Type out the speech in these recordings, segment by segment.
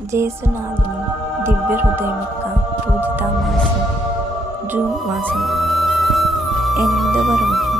జేసునాథుని దివ్య హృదయం యొక్క పూజిత మాసం జూన్ మాసం ఎనిమిదవ రోజు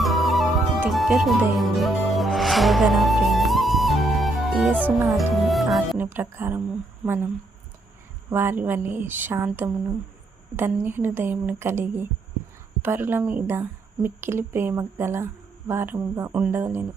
దివ్య హృదయము సోదర ప్రేమ యేసునాథుని ఆజ్ఞ ప్రకారము మనం వారి వలె శాంతమును ధన్య హృదయమును కలిగి పరుల మీద మిక్కిలి ప్రేమ గల వారముగా ఉండవలను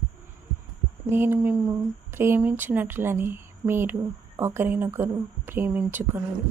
నేను మిమ్ము ప్రేమించినట్లని మీరు ఒకరినొకరు ప్రేమించుకొనుడు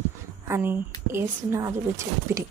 అని యేసునాథుడు చెప్పిరి.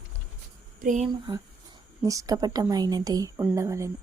ప్రేమ నిష్కపటమైనది ఉండవలెను.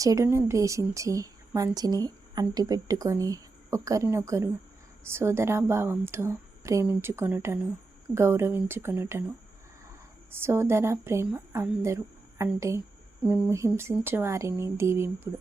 చెడును ద్వేషించి మంచిని అంటిపెట్టుకొని ఒకరినొకరు సోదరాభావంతో ప్రేమించుకొనుటను గౌరవించుకొనుటను. సోదర ప్రేమ అందరూ అంటే మిమ్ము హింసించు వారిని దీవింపుడు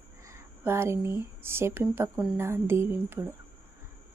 వారిని శపింపకుండా దీవింపుడు.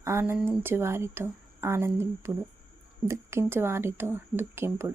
ఆనందించు వారితో ఆనందింపుడు దుఃఖించు వారితో దుఃఖింపుడు.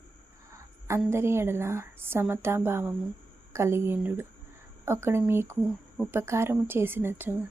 అందరి ఎడల సమతాభావము కలిగిండుడు ఒకడు మీకు ఉపకారము చేసినచో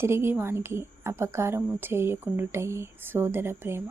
తిరిగి వానికి అపకారము చేయకుండుటయే సోదర ప్రేమ.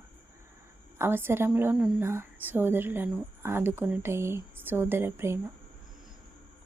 అవసరంలోనున్న సోదరులను ఆదుకునుటయే సోదర ప్రేమ.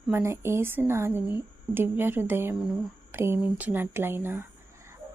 మన ఏసునాథుని దివ్య హృదయమును ప్రేమించినట్లయినా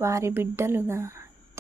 వారి బిడ్డలుగా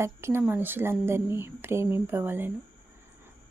తక్కిన మనుషులందరినీ ప్రేమింపవలను.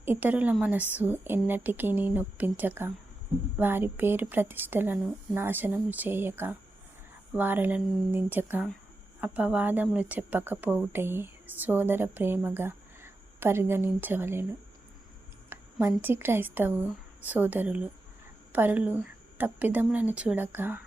ఇతరుల మనస్సు ఎన్నటికీ నొప్పించక వారి పేరు ప్రతిష్టలను నాశనం చేయక వారలను నిందించక అపవాదములు చెప్పకపోవుటయే సోదర ప్రేమగా పరిగణించవలెను. మంచి క్రైస్తవు సోదరులు పరులు తప్పిదములను చూడక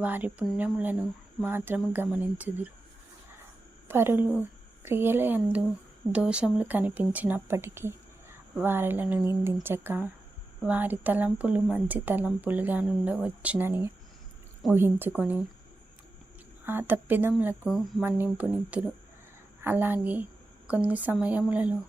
వారి పుణ్యములను మాత్రము గమనించుదురు. పరులు క్రియల యందు దోషములు కనిపించినప్పటికీ వారిలను నిందించక వారి తలంపులు మంచి తలంపులుగా నుండవచ్చునని ఊహించుకొని ఆ తప్పిదములకు మన్నింపునిద్దురు అలాగే కొన్ని సమయములలో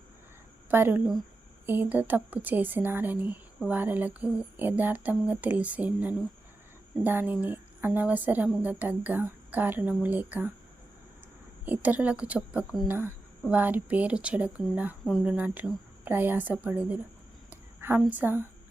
పరులు ఏదో తప్పు చేసినారని వారలకు యథార్థంగా తెలిసినను దానిని అనవసరముగా తగ్గ కారణము లేక ఇతరులకు చెప్పకుండా వారి పేరు చెడకుండా ఉండునట్లు ప్రయాసపడుదురు. హంస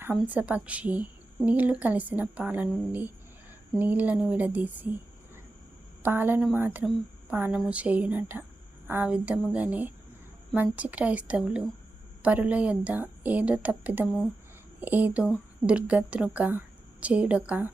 హంసపక్షి నీళ్ళు కలిసిన పాల నుండి నీళ్ళను విడదీసి పాలను మాత్రం పానము చేయునట. ఆ విధముగానే మంచి క్రైస్తవులు పరుల యొద్ద ఏదో తప్పిదము ఏదో దుర్గతృక చేయుడక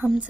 హంస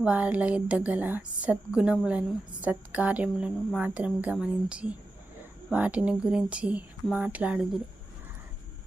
వారిల యొద్ద గల సద్గుణములను సత్కార్యములను మాత్రం గమనించి వాటిని గురించి మాట్లాడుదురు.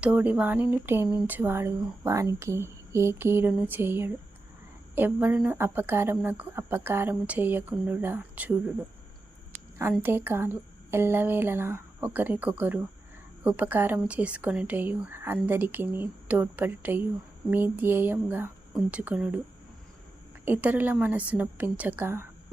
తోడి వాణిని ప్రేమించువాడు వానికి ఏ కీడును చేయడు. ఎవ్వడును అపకారమునకు అపకారము చేయకుండా చూడుడు. అంతేకాదు ఎల్లవేళలా ఒకరికొకరు ఉపకారం చేసుకొనుటయు అందరికీ తోడ్పడుటయు మీ ధ్యేయంగా ఉంచుకొనుడు. ఇతరుల మనసు నొప్పించక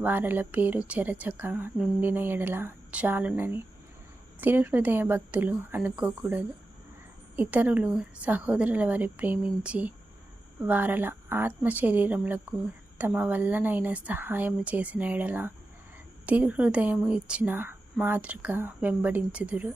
వారల పేరు చెరచక నుండిన ఎడల చాలునని తిరుహృదయ భక్తులు అనుకోకూడదు. ఇతరులు సహోదరుల వారి ప్రేమించి వారల ఆత్మ శరీరములకు తమ వల్లనైన సహాయం చేసిన ఎడల తిరుహృదయము ఇచ్చిన మాతృక వెంబడించుదురు.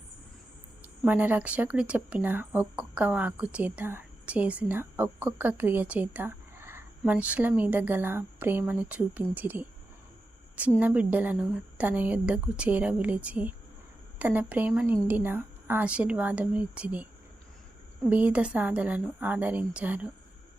మన రక్షకుడు చెప్పిన ఒక్కొక్క వాకు చేత చేసిన ఒక్కొక్క క్రియ చేత మనుషుల మీద గల ప్రేమను చూపించిరి. చిన్న బిడ్డలను తన యొద్దకు చేరవిలిచి తన ప్రేమ నిండిన ఆశీర్వాదము ఇచ్చిరి. బీద సాధలను ఆదరించారు.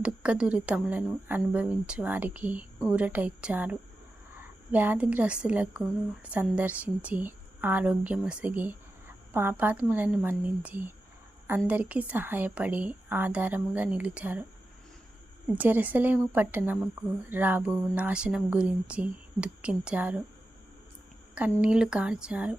దుఃఖ దురితములను అనుభవించు వారికి ఊరట ఇచ్చారు. వ్యాధిగ్రస్తులకు సందర్శించి ఆరోగ్యముసగి పాపాత్ములను మన్నించి అందరికీ సహాయపడి ఆధారముగా నిలిచారు. జెరసలేము పట్టణముకు రాబో నాశనం గురించి దుఃఖించారు. కన్నీళ్ళు కార్చారు.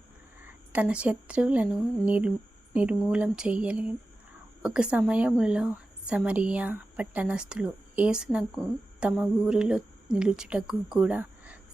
తన శత్రువులను నిర్ నిర్మూలం చేయలేదు. ఒక సమయంలో సమరియా పట్టణస్థులు యేసునకు తమ ఊరిలో నిలుచుటకు కూడా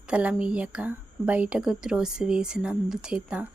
స్థలమియ్యక బయటకు త్రోసివేసినందుచేత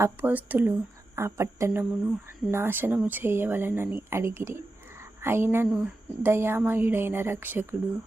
అపోస్తులు ఆ పట్టణమును నాశనము చేయవలెనని అడిగిరి. అయినను దయామయుడైన రక్షకుడు.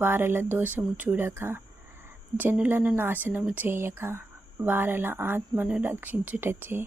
వారల దోషము చూడక జనులను నాశనము చేయక వారల ఆత్మను రక్షించుటచే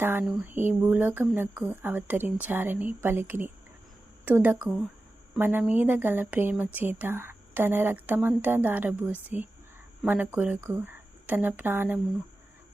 తాను ఈ భూలోకమునకు అవతరించారని పలికిరి. తుదకు మన మీద గల ప్రేమ చేత తన రక్తమంతా దారబోసి మన కొరకు తన ప్రాణమును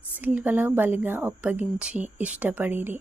సిల్వలో బలిగా ఒప్పగించి ఇష్టపడిరి.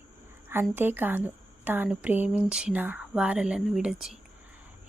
అంతేకాదు తాను ప్రేమించిన వారలను విడిచి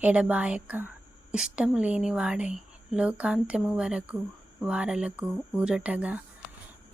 ఎడబాయక ఇష్టం లేనివాడై లోకాంతము వరకు వారలకు ఊరటగా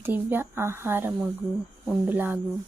దివ్య ఆహారముగు ఉండులాగు.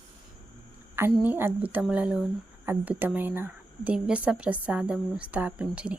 అన్ని అద్భుతములలోనూ అద్భుతమైన దివ్యస ప్రసాదమును స్థాపించిరి.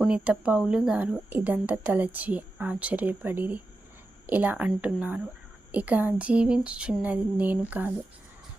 పునీత పౌలు గారు ఇదంతా తలచి ఆశ్చర్యపడిరి. ఇలా అంటున్నారు ఇక జీవించుచున్నది నేను కాదు.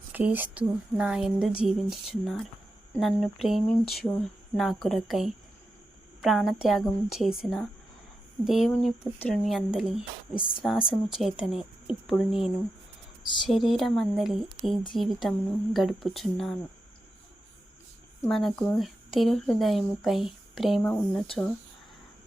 క్రీస్తు నా ఎందు జీవించుచున్నారు. నన్ను ప్రేమించు నా కొరకై ప్రాణత్యాగం చేసిన దేవుని పుత్రుని అందలి విశ్వాసము చేతనే ఇప్పుడు నేను శరీరం అందలి ఈ జీవితమును గడుపుచున్నాను. మనకు తిరుహృదయముపై ప్రేమ ఉన్నచో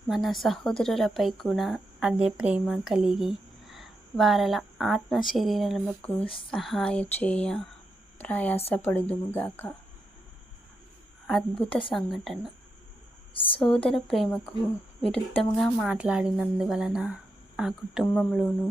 మన సహోదరులపై కూడా అదే ప్రేమ కలిగి వారల ఆత్మ శరీరములకు సహాయ చేయ ప్రయాసపడుదుముగాక. అద్భుత సంఘటన. సోదర ప్రేమకు విరుద్ధంగా మాట్లాడినందువలన ఆ కుటుంబంలోనూ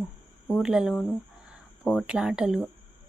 ఊర్లలోనూ పోట్లాటలు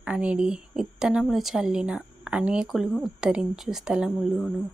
అనేది విత్తనములు చల్లిన అనేకులు ఉత్తరించు స్థలములోను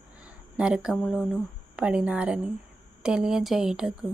నరకములోను పడినారని తెలియజేయుటకు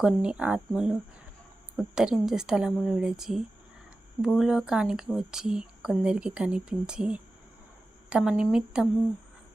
కొన్ని ఆత్మలు ఉత్తరించే స్థలమును విడిచి భూలోకానికి వచ్చి కొందరికి కనిపించి తమ నిమిత్తము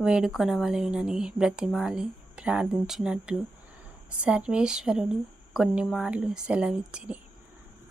వేడుకొనవలయునని బ్రతిమాలి ప్రార్థించినట్లు సర్వేశ్వరుడు కొన్ని మార్లు సెలవిచ్చిరి.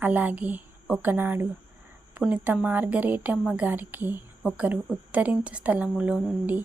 అలాగే ఒకనాడు పునీత మార్గరేటమ్మ గారికి ఒకరు ఉత్తరించు స్థలములో నుండి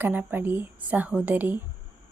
కనపడి సహోదరి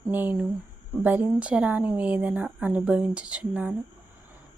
నేను భరించరాని వేదన అనుభవించుచున్నాను.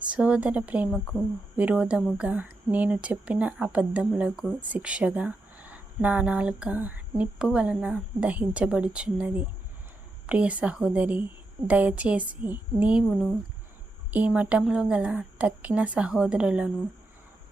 సోదర ప్రేమకు విరోధముగా నేను చెప్పిన అబద్ధములకు శిక్షగా నా నాలుక నిప్పు వలన దహించబడుచున్నది. ప్రియ సహోదరి దయచేసి నీవును ఈ మఠంలో గల తక్కిన సహోదరులను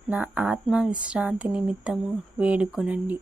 నా ఆత్మ విశ్రాంతి నిమిత్తము వేడుకొనండి.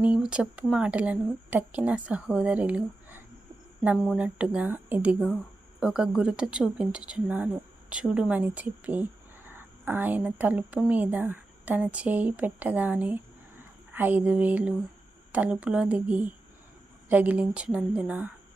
నీవు చెప్పు మాటలను తక్కిన సహోదరులు నమ్మునట్టుగా ఇదిగో ఒక గుర్తు చూపించుచున్నాను. చూడుమని చెప్పి ఆయన తలుపు మీద తన చేయి పెట్టగానే ఐదు వేలు తలుపులో దిగి రగిలించినందున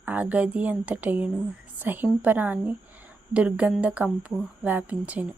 ఆ గది అంతటయును సహింపరాని దుర్గంధ కంపు వ్యాపించెను.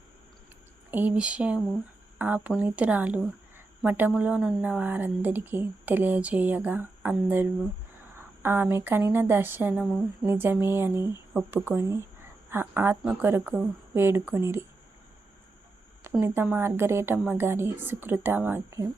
ఈ విషయము ఆ పునీతురాలు మఠములోనున్న వారందరికీ తెలియజేయగా అందరూ ఆమె కనిన దర్శనము నిజమే అని ఒప్పుకొని ఆ ఆత్మ కొరకు వేడుకొనిరి. పునీత మార్గరేటమ్మ గారి సుకృత వాక్యం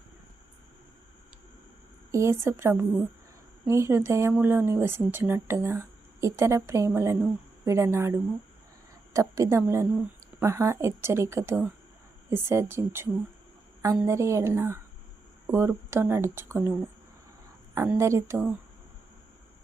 యేసు ప్రభువు నీ హృదయములో నివసించినట్టుగా ఇతర ప్రేమలను విడనాడుము. తప్పిదములను మహా హెచ్చరికతో విసర్జించుము. అందరి ఎడల ఓర్పుతో నడుచుకును అందరితో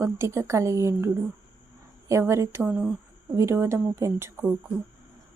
ఒద్దిక కలిగిండు ఎవరితోనూ విరోధము పెంచుకోకు.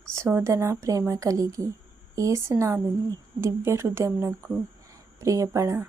శోధన ప్రేమ కలిగి ఏసునాథుని దివ్య హృదయమునకు ప్రియపడ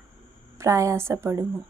ప్రయాసపడుము.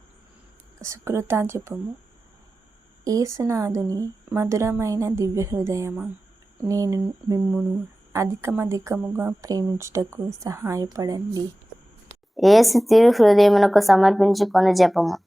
సుకృత జపము ఏసునాథుని మధురమైన దివ్య హృదయమా? నేను మిమ్మును అధికమధికముగా ప్రేమించుటకు సహాయపడండి. ఏసు తిరు హృదయమునకు సమర్పించుకొని జపము.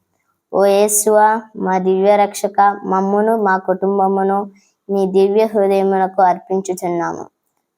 ఓ యేసువా మా దివ్య రక్షక మమ్మును మా కుటుంబమును మీ దివ్య హృదయమునకు అర్పించుచున్నాము.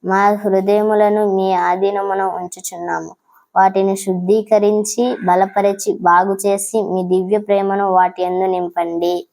మా హృదయములను మీ ఆధీనమున ఉంచుచున్నాము. వాటిని శుద్ధీకరించి బలపరిచి బాగు చేసి మీ దివ్య ప్రేమను వాటి ఎందు నింపండి.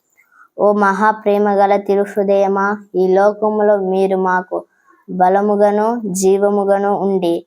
ఓ మహా ప్రేమ గల తిరుహృదయమా ఈ లోకములో మీరు మాకు బలముగను జీవముగను ఉండి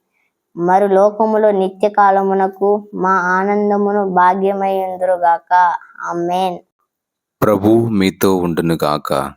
మరు లోకములో నిత్య కాలమునకు మా ఆనందమును భాగ్యమయ్యుందురుగాక ఆమెన్. ప్రభు మీతో ఉండునుగాక.